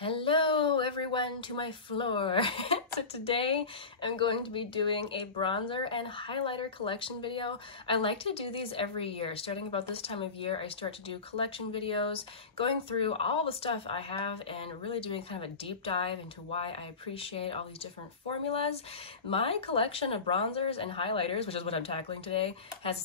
Hello everyone to my floor. so today I'm going to be doing a bronzer and highlighter collection video. I like to do these every year. Starting about this time of year, I start to do collection videos, going through all the stuff I have and really doing kind of a deep dive into why I appreciate all these different formulas. My collection of bronzers and highlighters, which is what I'm tackling today, has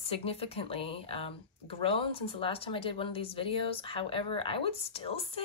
significantly um, grown since the last time I did one of these videos. However, I would still say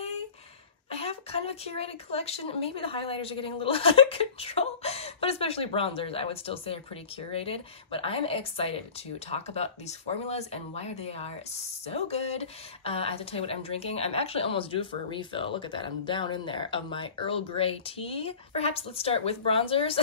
I have kind of a curated collection. Maybe the highlighters are getting a little out of control, but especially bronzers, I would still say are pretty curated. But I'm excited to talk about these formulas and why they are so good. Uh, I have to tell you what I'm drinking. I'm actually almost due for a refill. Look at that, I'm down in there of my Earl Grey tea. Perhaps let's start with bronzers,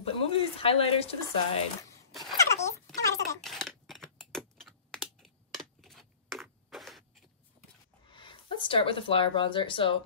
but move these highlighters to the side. Let's start with the flower bronzer. So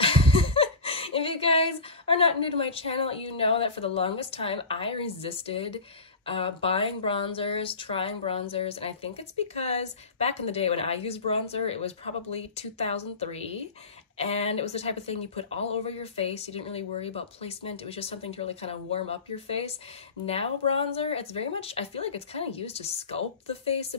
if you guys are not new to my channel, you know that for the longest time I resisted uh, buying bronzers, trying bronzers, and I think it's because back in the day when I used bronzer, it was probably 2003, and it was the type of thing you put all over your face. You didn't really worry about placement. It was just something to really kind of warm up your face. Now bronzer, it's very much, I feel like it's kind of used to sculpt the face a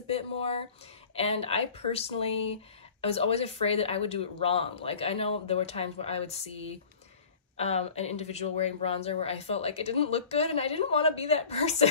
bit more, and I personally, I was always afraid that I would do it wrong. Like I know there were times where I would see um, an individual wearing bronzer where I felt like it didn't look good and I didn't want to be that person.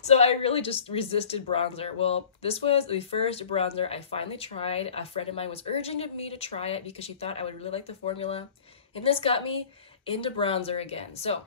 so I really just resisted bronzer. Well, this was the first bronzer I finally tried. A friend of mine was urging me to try it because she thought I would really like the formula. And this got me into bronzer again. So,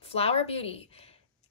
Flower Beauty.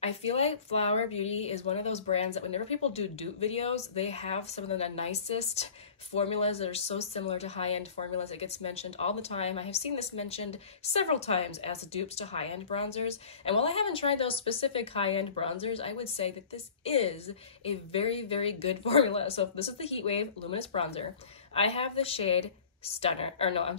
I feel like Flower Beauty is one of those brands that whenever people do dupe videos, they have some of the nicest formulas that are so similar to high-end formulas. It gets mentioned all the time. I have seen this mentioned several times as dupes to high-end bronzers. And while I haven't tried those specific high-end bronzers, I would say that this is a very, very good formula. So this is the Heatwave Luminous Bronzer. I have the shade Stunner, or no, I'm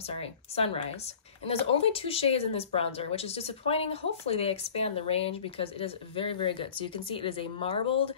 sorry, Sunrise. And there's only two shades in this bronzer, which is disappointing. Hopefully they expand the range because it is very, very good. So you can see it is a marbled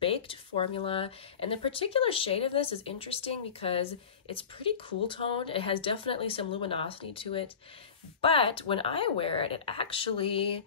baked formula. And the particular shade of this is interesting because it's pretty cool toned. It has definitely some luminosity to it. But when I wear it, it actually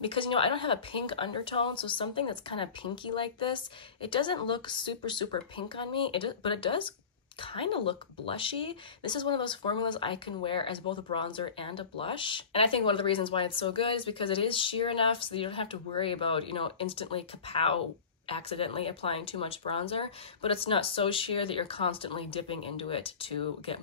because you know I don't have a pink undertone so something that's kind of pinky like this it doesn't look super super pink on me it but it does kind of look blushy. This is one of those formulas I can wear as both a bronzer and a blush. And I think one of the reasons why it's so good is because it is sheer enough so you don't have to worry about, you know, instantly kapow accidentally applying too much bronzer, but it's not so sheer that you're constantly dipping into it to get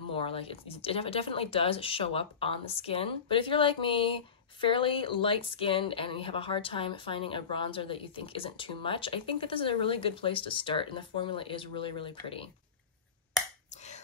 more. Like it, it definitely does show up on the skin. But if you're like me, fairly light skinned and you have a hard time finding a bronzer that you think isn't too much, I think that this is a really good place to start and the formula is really, really pretty.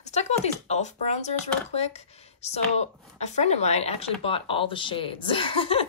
Let's talk about these e.l.f. bronzers real quick. So a friend of mine actually bought all the shades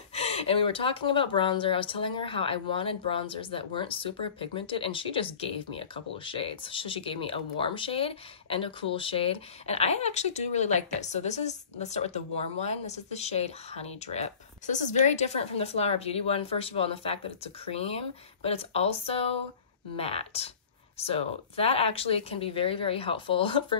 and we were talking about bronzer. I was telling her how I wanted bronzers that weren't super pigmented and she just gave me a couple of shades. So she gave me a warm shade and a cool shade and I actually do really like this. So this is, let's start with the warm one. This is the shade Honey Drip. So this is very different from the Flower Beauty one, first of all, in the fact that it's a cream, but it's also matte. So that actually can be very, very helpful for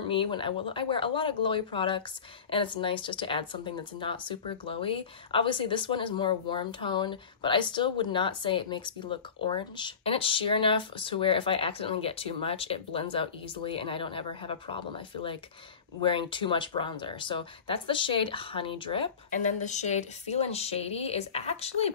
me when I, will, I wear a lot of glowy products and it's nice just to add something that's not super glowy. Obviously this one is more warm tone, but I still would not say it makes me look orange. And it's sheer enough to where if I accidentally get too much, it blends out easily and I don't ever have a problem. I feel like wearing too much bronzer. So that's the shade Honey Drip. And then the shade Feelin' Shady is actually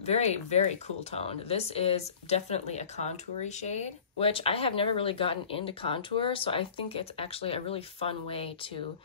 very, very cool toned. This is definitely a contoury shade, which I have never really gotten into contour. So I think it's actually a really fun way to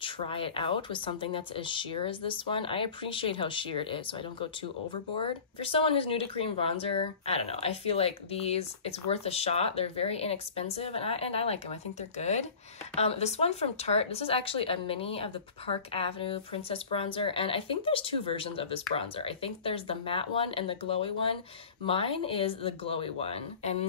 try it out with something that's as sheer as this one. I appreciate how sheer it is so I don't go too overboard. For someone who's new to cream bronzer, I don't know, I feel like these, it's worth a shot. They're very inexpensive and I, and I like them. I think they're good. Um, this one from Tarte, this is actually a mini of the Park Avenue Princess Bronzer and I think there's two versions of this bronzer. I think there's the matte one and the glowy one. Mine is the glowy one and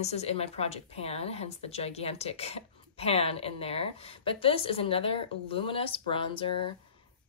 this is in my Project Pan, hence the gigantic pan in there. But this is another luminous bronzer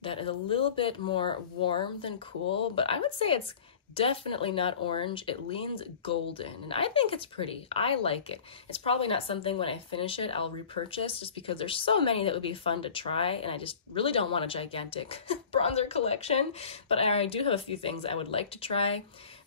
that is a little bit more warm than cool, but I would say it's definitely not orange. It leans golden, and I think it's pretty. I like it. It's probably not something when I finish it I'll repurchase just because there's so many that would be fun to try, and I just really don't want a gigantic bronzer collection, but I do have a few things I would like to try.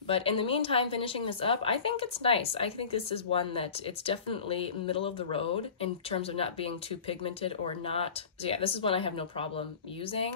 But in the meantime, finishing this up, I think it's nice. I think this is one that it's definitely middle of the road in terms of not being too pigmented or not. So yeah, this is one I have no problem using.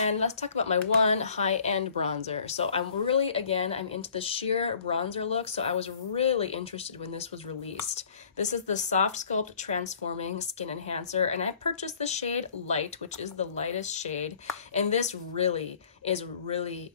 And let's talk about my one high-end bronzer. So I'm really, again, I'm into the sheer bronzer look, so I was really interested when this was released. This is the Soft Sculpt Transforming Skin Enhancer, and I purchased the shade Light, which is the lightest shade, and this really is really,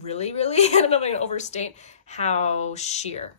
really, really, I don't know if I can overstate how sheer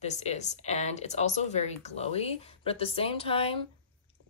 this is. And it's also very glowy, but at the same time,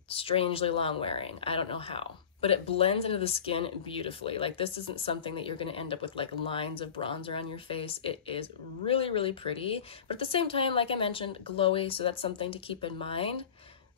strangely long wearing. I don't know how but it blends into the skin beautifully. Like this isn't something that you're gonna end up with like lines of bronzer on your face. It is really, really pretty, but at the same time, like I mentioned, glowy, so that's something to keep in mind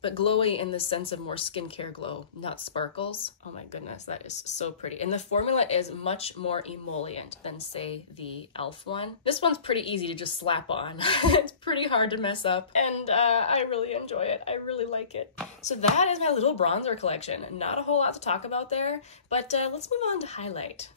but glowy in the sense of more skincare glow, not sparkles. Oh my goodness, that is so pretty. And the formula is much more emollient than say the e.l.f. one. This one's pretty easy to just slap on. it's pretty hard to mess up and uh, I really enjoy it. I really like it. So that is my little bronzer collection. Not a whole lot to talk about there, but uh, let's move on to highlight.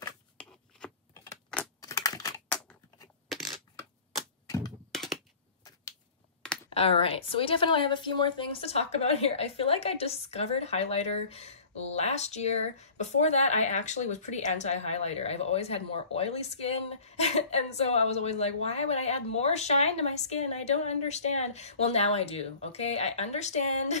All right, so we definitely have a few more things to talk about here. I feel like I discovered highlighter last year. Before that, I actually was pretty anti-highlighter. I've always had more oily skin, and so I was always like, why would I add more shine to my skin? I don't understand. Well, now I do, okay? I understand,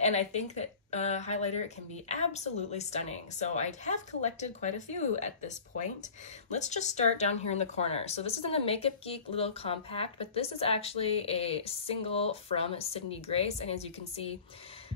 and I think that uh, highlighter can be absolutely stunning. So I have collected quite a few at this point. Let's just start down here in the corner. So this isn't a Makeup Geek little compact, but this is actually a single from Sydney Grace. And as you can see,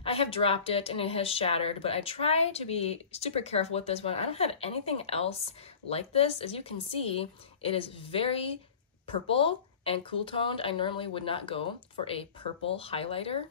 I have dropped it and it has shattered, but I try to be super careful with this one. I don't have anything else like this. As you can see, it is very purple and cool toned. I normally would not go for a purple highlighter.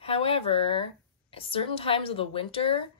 However, at certain times of the winter,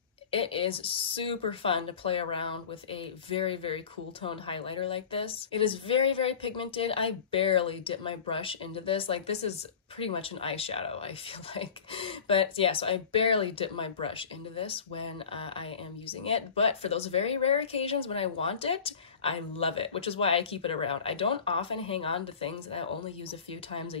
it is super fun to play around with a very, very cool toned highlighter like this. It is very, very pigmented. I barely dip my brush into this. Like this is pretty much an eyeshadow, I feel like. But yeah, so I barely dip my brush into this when uh, I am using it. But for those very rare occasions when I want it, I love it, which is why I keep it around. I don't often hang on to things that I only use a few times a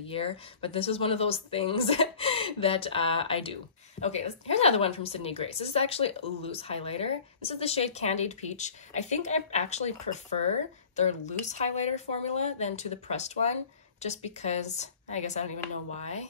year, but this is one of those things that uh, I do. Okay, here's another one from Sydney Grace. This is actually a loose highlighter. This is the shade Candied Peach. I think I actually prefer their loose highlighter formula than to the pressed one, just because, I guess I don't even know why.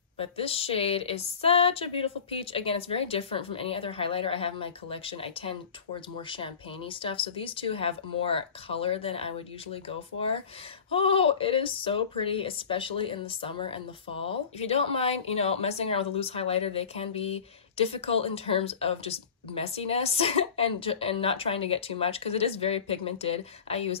But this shade is such a beautiful peach. Again, it's very different from any other highlighter I have in my collection. I tend towards more champagne stuff. So these two have more color than I would usually go for. Oh, it is so pretty, especially in the summer and the fall. If you don't mind, you know, messing around with a loose highlighter, they can be difficult in terms of just messiness and and not trying to get too much because it is very pigmented. I use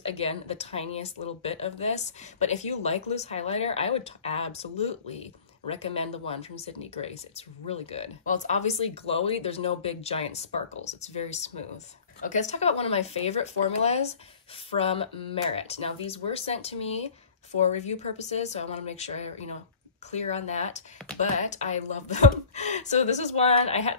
again the tiniest little bit of this, but if you like loose highlighter, I would absolutely recommend the one from Sydney Grace. It's really good. While it's obviously glowy, there's no big giant sparkles. It's very smooth. Okay, let's talk about one of my favorite formulas from Merit. Now, these were sent to me for review purposes, so I want to make sure I, you know, clear on that, but I love them. so this is one I had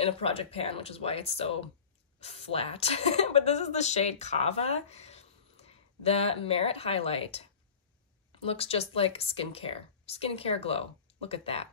in a project pan, which is why it's so flat. but this is the shade Cava. The Merit Highlight looks just like skincare, skincare glow. Look at that.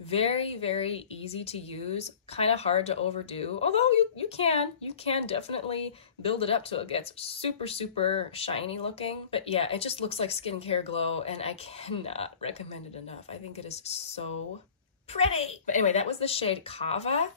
Very, very easy to use, kind of hard to overdo, although you, you can, you can definitely build it up till it gets super, super shiny looking. But yeah, it just looks like skincare glow and I cannot recommend it enough. I think it is so pretty. But anyway, that was the shade Cava.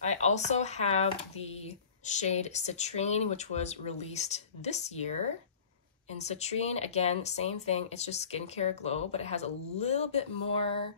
I also have the shade Citrine, which was released this year. In Citrine, again, same thing. It's just skincare glow, but it has a little bit more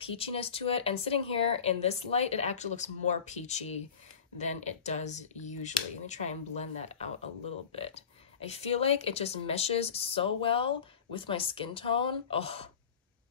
peachiness to it. And sitting here in this light, it actually looks more peachy than it does usually. Let me try and blend that out a little bit. I feel like it just meshes so well with my skin tone. Oh,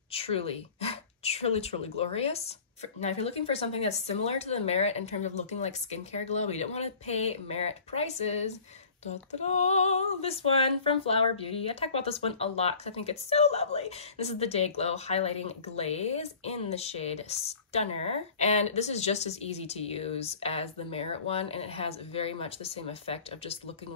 truly, truly, truly glorious. Now, if you're looking for something that's similar to the Merit in terms of looking like skincare glow, but you don't want to pay Merit prices, Da, da, da. This one from Flower Beauty. I talk about this one a lot because I think it's so lovely. This is the Day Glow Highlighting Glaze in the shade Stunner. And this is just as easy to use as the Merit one, and it has very much the same effect of just looking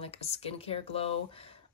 like a skincare glow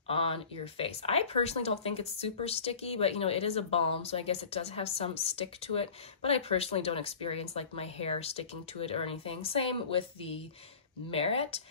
on your face. I personally don't think it's super sticky, but you know, it is a balm, so I guess it does have some stick to it, but I personally don't experience like my hair sticking to it or anything. Same with the Merit.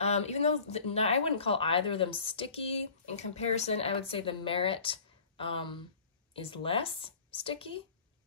Um, even though the, I wouldn't call either of them sticky, in comparison, I would say the Merit um, is less sticky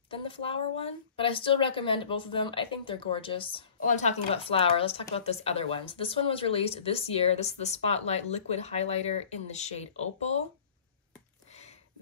than the Flower one, but I still recommend both of them. I think they're gorgeous. While I'm talking about Flower, let's talk about this other one. So this one was released this year. This is the Spotlight Liquid Highlighter in the shade Opal.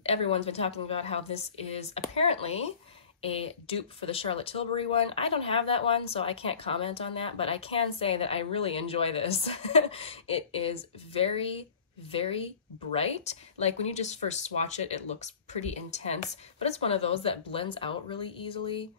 Everyone's been talking about how this is apparently a dupe for the Charlotte Tilbury one. I don't have that one, so I can't comment on that, but I can say that I really enjoy this. it is very, very bright. Like when you just first swatch it, it looks pretty intense, but it's one of those that blends out really easily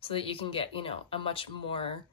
so that you can get, you know, a much more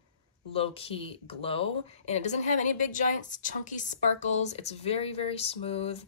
low-key glow. And it doesn't have any big giant chunky sparkles. It's very, very smooth.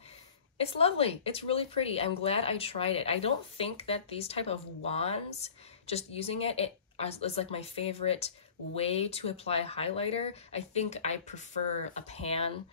It's lovely. It's really pretty. I'm glad I tried it. I don't think that these type of wands, just using it, it is like my favorite way to apply highlighter. I think I prefer a pan,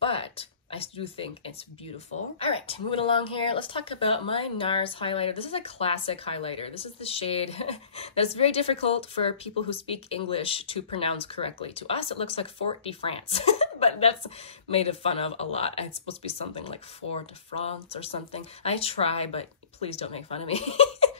but I do think it's beautiful. All right, moving along here, let's talk about my NARS highlighter. This is a classic highlighter. This is the shade that's very difficult for people who speak English to pronounce correctly. To us, it looks like Fort de France, but that's made fun of a lot. It's supposed to be something like Fort de France or something. I try, but please don't make fun of me.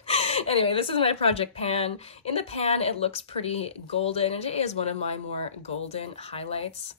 anyway, this is my Project Pan. In the pan, it looks pretty golden, and it is one of my more golden highlights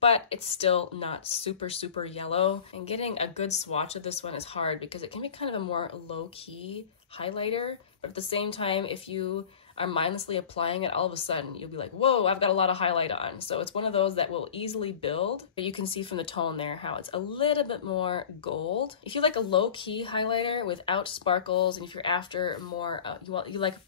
but it's still not super, super yellow. And getting a good swatch of this one is hard because it can be kind of a more low-key highlighter, but at the same time, if you are mindlessly applying it, all of a sudden you'll be like, whoa, I've got a lot of highlight on. So it's one of those that will easily build, but you can see from the tone there how it's a little bit more gold. If you like a low key highlighter without sparkles, and if you're after more, uh, you, want, you like,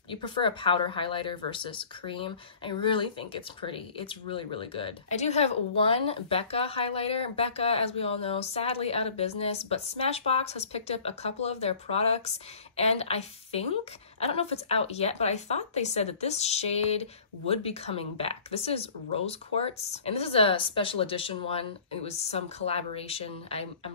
you prefer a powder highlighter versus cream, I really think it's pretty. It's really, really good. I do have one Becca highlighter. Becca, as we all know, sadly out of business, but Smashbox has picked up a couple of their products, and I think, I don't know if it's out yet, but I thought they said that this shade would be coming back. This is Rose Quartz, and this is a special edition one. It was some collaboration. I'm, I'm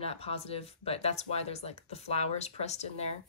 not positive, but that's why there's like the flowers pressed in there.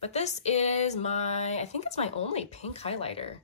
But this is my, I think it's my only pink highlighter.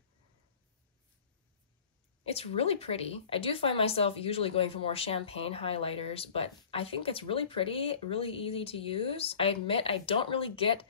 It's really pretty. I do find myself usually going for more champagne highlighters, but I think it's really pretty, really easy to use. I admit I don't really get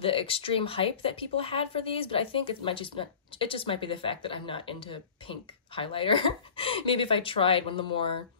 the extreme hype that people had for these, but I think it might just it just might be the fact that I'm not into pink highlighter. Maybe if I tried one of the more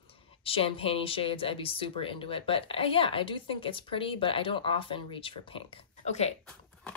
champagne shades, I'd be super into it. But uh, yeah, I do think it's pretty, but I don't often reach for pink. Okay,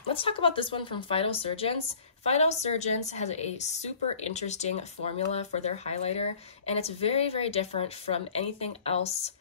let's talk about this one from Phytosurgence. Phytosurgence has a super interesting formula for their highlighter, and it's very, very different from anything else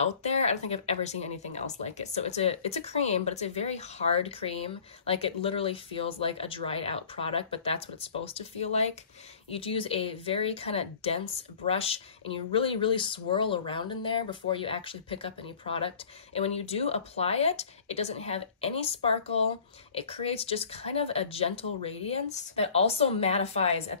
out there. I don't think I've ever seen anything else like it. So it's a it's a cream, but it's a very hard cream. Like it literally feels like a dried out product, but that's what it's supposed to feel like. You'd use a very kind of dense brush and you really really swirl around in there before you actually pick up any product. And when you do apply it, it doesn't have any sparkle. It creates just kind of a gentle radiance that also mattifies at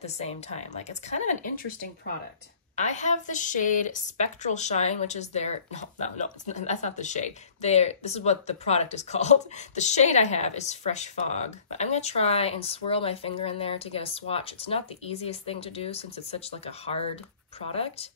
the same time. Like it's kind of an interesting product. I have the shade Spectral Shine, which is their, no, no, no, not, that's not the shade. There, this is what the product is called. The shade I have is Fresh Fog. But I'm gonna try and swirl my finger in there to get a swatch. It's not the easiest thing to do since it's such like a hard product.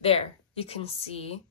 There, you can see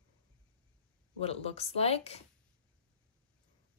what it looks like.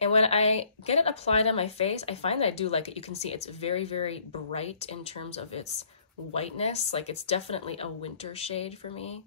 And when I get it applied on my face, I find that I do like it. You can see it's very, very bright in terms of its whiteness. Like it's definitely a winter shade for me.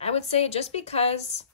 I would say just because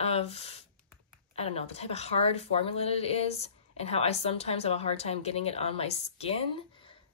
of, I don't know, the type of hard formula it is and how I sometimes have a hard time getting it on my skin,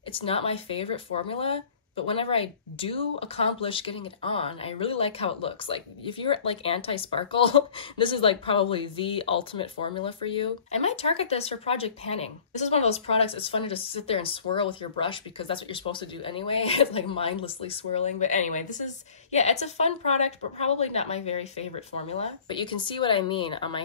it's not my favorite formula, but whenever I do accomplish getting it on, I really like how it looks. Like if you're like anti-sparkle, this is like probably the ultimate formula for you. I might target this for project panning. This is one of those products it's fun to just sit there and swirl with your brush because that's what you're supposed to do anyway. it's like mindlessly swirling. But anyway, this is, yeah, it's a fun product, but probably not my very favorite formula. But you can see what I mean on my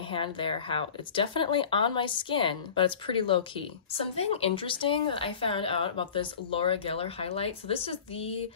hand there, how it's definitely on my skin, but it's pretty low key. Something interesting that I found out about this Laura Geller highlight. So this is the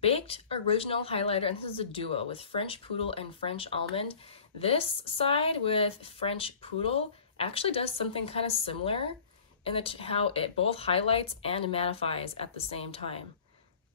Baked Original Highlighter, and this is a duo with French Poodle and French Almond. This side with French Poodle actually does something kind of similar in the how it both highlights and mattifies at the same time,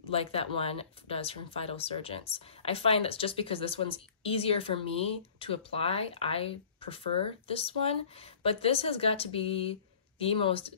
like that one does from Phytosurgence. I find that's just because this one's easier for me to apply, I prefer this one, but this has got to be the most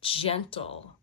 gentle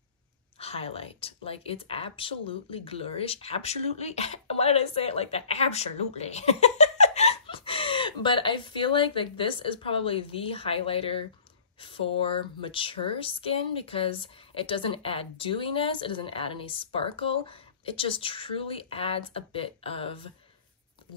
highlight. Like it's absolutely glorious. Absolutely. Why did I say it like that? Absolutely. but I feel like like this is probably the highlighter for mature skin because it doesn't add dewiness, it doesn't add any sparkle. It just truly adds a bit of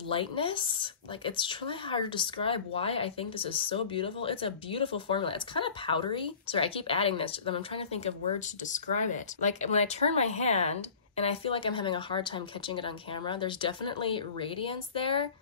lightness. Like it's truly hard to describe why I think this is so beautiful. It's a beautiful formula. It's kind of powdery. Sorry, I keep adding this to them. I'm trying to think of words to describe it. Like when I turn my hand and I feel like I'm having a hard time catching it on camera, there's definitely radiance there,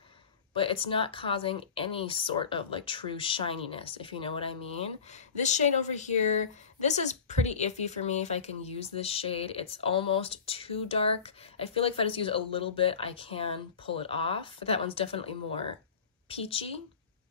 but it's not causing any sort of like true shininess, if you know what I mean. This shade over here, this is pretty iffy for me if I can use this shade. It's almost too dark. I feel like if I just use a little bit, I can pull it off. But that one's definitely more peachy,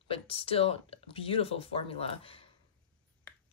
but still beautiful formula.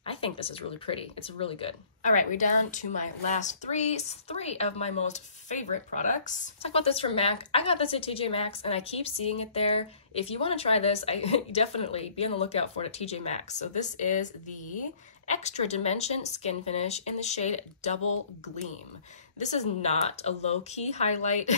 I think this is really pretty. It's really good. All right, we're down to my last three, three of my most favorite products. Let's talk about this from MAC. I got this at TJ Maxx and I keep seeing it there. If you want to try this, I definitely be on the lookout for it at TJ Maxx. So this is the Extra Dimension Skin Finish in the shade Double Gleam. This is not a low-key highlight.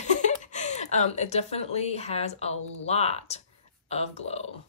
um, it definitely has a lot of glow.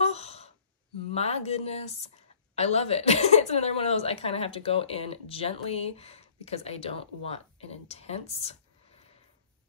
Oh, my goodness. I love it. it's another one of those I kind of have to go in gently because I don't want an intense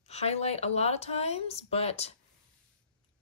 highlight a lot of times, but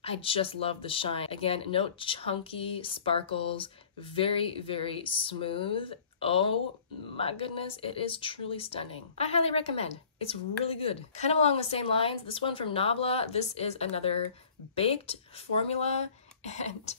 I just love the shine. Again, no chunky sparkles, very, very smooth. Oh my goodness, it is truly stunning. I highly recommend. It's really good. Kind of along the same lines, this one from Nabla, this is another baked formula and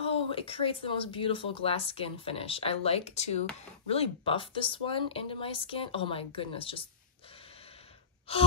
oh, it creates the most beautiful glass skin finish. I like to really buff this one into my skin. Oh my goodness, just,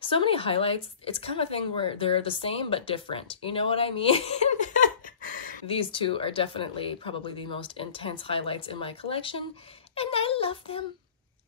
so many highlights. It's kind of a thing where they're the same but different. You know what I mean? These two are definitely probably the most intense highlights in my collection, and I love them.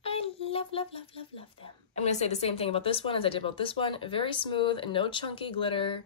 I love, love, love, love, love them. I'm to say the same thing about this one as I did about this one. Very smooth, no chunky glitter.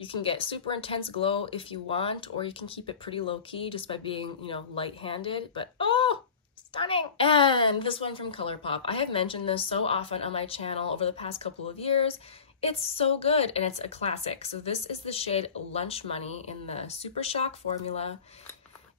You can get super intense glow if you want, or you can keep it pretty low key just by being, you know, light-handed. But oh, stunning. And this one from ColourPop. I have mentioned this so often on my channel over the past couple of years. It's so good and it's a classic. So this is the shade Lunch Money in the Super Shock formula.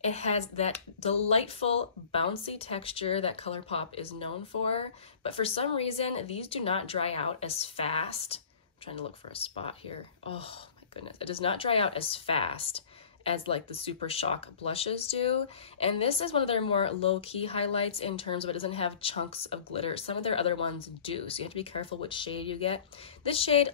It has that delightful bouncy texture that ColourPop is known for, but for some reason, these do not dry out as fast. I'm trying to look for a spot here. Oh, goodness. It does not dry out as fast as like the Super Shock blushes do. And this is one of their more low-key highlights in terms of it doesn't have chunks of glitter. Some of their other ones do, so you have to be careful which shade you get. This shade,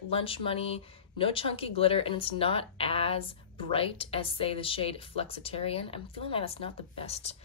Lunch Money, no chunky glitter, and it's not as bright as, say, the shade Flexitarian. I'm feeling like that's not the best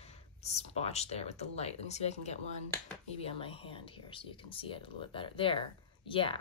spotch there with the light. Let me see if I can get one maybe on my hand here so you can see it a little bit better. There, yeah.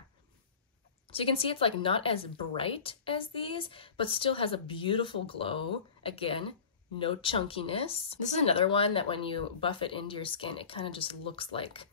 So you can see it's like not as bright as these, but still has a beautiful glow. Again, no chunkiness. This is another one that when you buff it into your skin, it kind of just looks like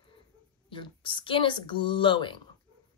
your skin is glowing.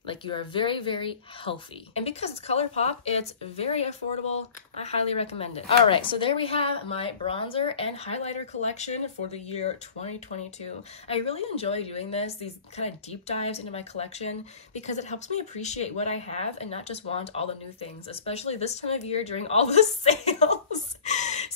Like you are very, very healthy. And because it's ColourPop, it's very affordable. I highly recommend it. All right, so there we have my bronzer and highlighter collection for the year 2022. I really enjoy doing this, these kind of deep dives into my collection, because it helps me appreciate what I have and not just want all the new things, especially this time of year during all the sales.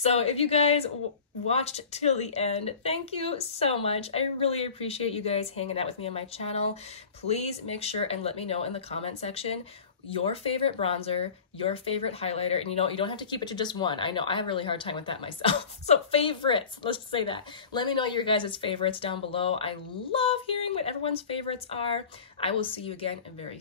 So if you guys watched till the end, thank you so much. I really appreciate you guys hanging out with me on my channel. Please make sure and let me know in the comment section your favorite bronzer, your favorite highlighter, and you know, you don't have to keep it to just one. I know I have a really hard time with that myself. So favorites, let's say that. Let me know your guys' favorites down below. I love hearing what everyone's favorites are. I will see you again very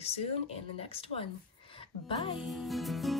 soon in the next one. Bye.